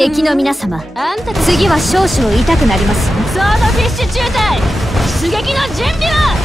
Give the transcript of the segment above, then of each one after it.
敵の皆様あんた次は少々痛くなります。ードフィッシュ中隊出撃の準備は。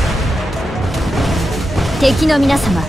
敵の皆様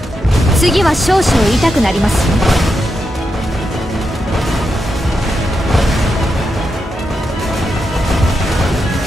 次は少々痛くなります。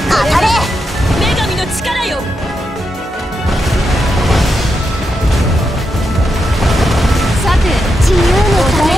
たれ。女神の力よ。さて自由の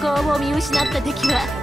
向を見失った敵は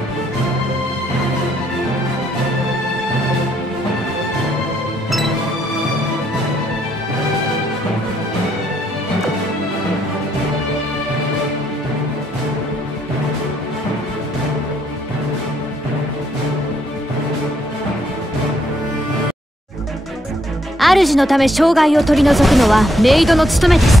主のため障害を取り除くのはメイドの務めです。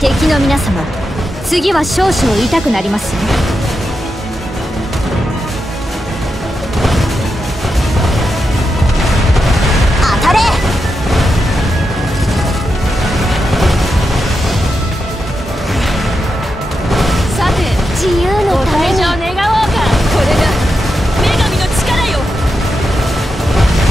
敵の皆様次は少々痛くなりますよ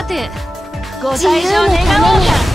さてご退場願おうか。